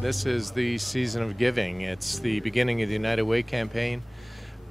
this is the season of giving. It's the beginning of the United Way campaign.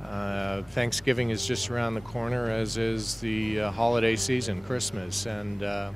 Uh, Thanksgiving is just around the corner, as is the uh, holiday season, Christmas, and uh,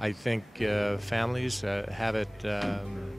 I think uh, families uh, have it um,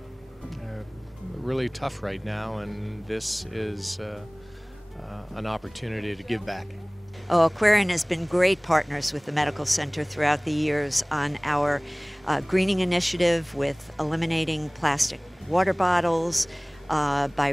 uh, really tough right now, and this is an opportunity to give back. Oh, Aquarion has been great partners with the Medical Center throughout the years on our greening initiative with eliminating plastic water bottles, uh, by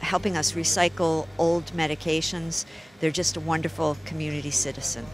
helping us recycle old medications. They're just a wonderful community citizen.